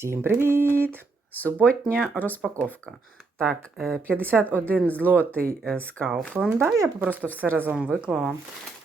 Всім привіт! Суботня розпаковка. Так, е, 51 злотий е, з Кауфленда. Я просто все разом виклала.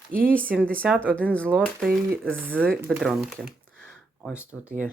І 71 злотий з бедронки. Ось тут є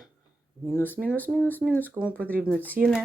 мінус, мінус, мінус, мінус. Кому потрібно ціни.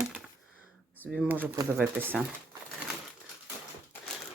Собі можу подивитися.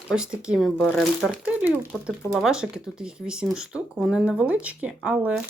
Ось такі ми беремо тортилів по типу лавашики. Тут їх 8 штук. Вони невеличкі, але е,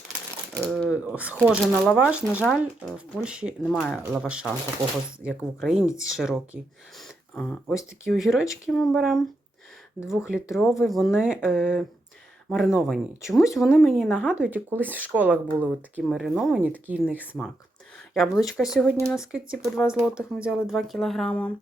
схоже на лаваш. На жаль, е, в Польщі немає лаваша, такого, як в Україні, ці широкі. Ось такі огірочки ми беремо. Двохлітрові, вони е, мариновані. Чомусь вони мені нагадують, як колись в школах були от такі мариновані, такий в них смак. Яблучка сьогодні на скидці по 2 злотих ми взяли 2 кілограма.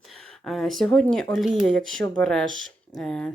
Е, Сьогодні олія, якщо береш е,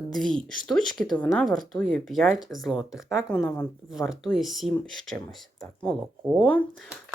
дві штучки, то вона вартує 5 злотих. Так, вона вартує 7 з чимось. Так, молоко,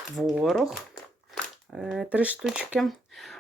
творог. е, Три штучки.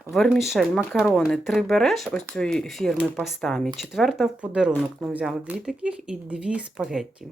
Вермішель, макарони. Три береш ось фірми Пастамі. Четверта в подарунок. Ми взяли дві таких і дві спагетті.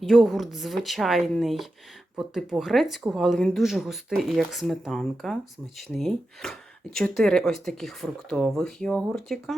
Йогурт звичайний по типу грецького, але він дуже густий і як сметанка, смачний. Чотири ось таких фруктових йогуртика.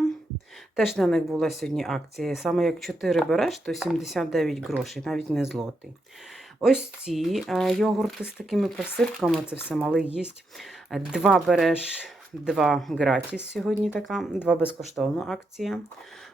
Теж на них була сьогодні акція. Саме як 4 береш, то 79 грошей, навіть не злотий. Ось ці е, йогурти з такими присипками, це все малий їсть. Два береш, два гратіс сьогодні така, два безкоштовна акція.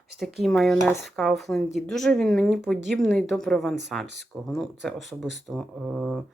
Ось такий майонез в Кауфленді. Дуже він мені подібний до провансальського. Ну, це особисто е,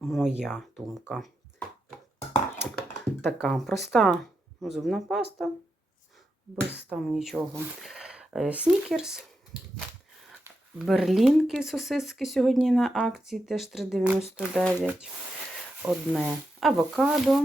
моя думка. Така проста зубна паста, без там нічого. Снікерс. Берлінки сосиски сьогодні на акції, теж 3,99. Одне авокадо.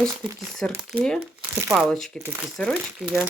Ось такі сирки. Це палички такі сирочки. Я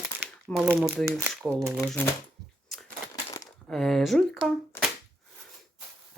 малому даю в школу ложу. Е, жуйка.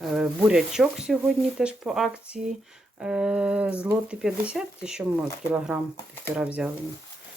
Е, бурячок сьогодні теж по акції. Е, злоти 50, це що ми кілограм півтора взяли.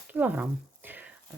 Кілограм. Е,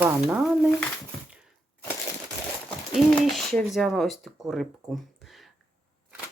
Банани. І ще взяла ось таку рибку.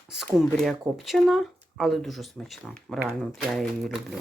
Скумбрія копчена, але дуже смачна. Реально, от я її люблю.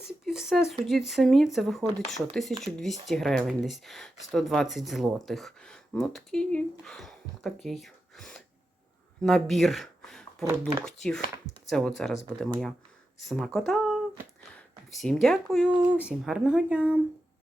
Принципі, все. Судіть самі, це виходить, що 1200 гривень, десь 120 злотих. Ну, такий, такий набір продуктів. Це от зараз буде моя смакота. Всім дякую, всім гарного дня!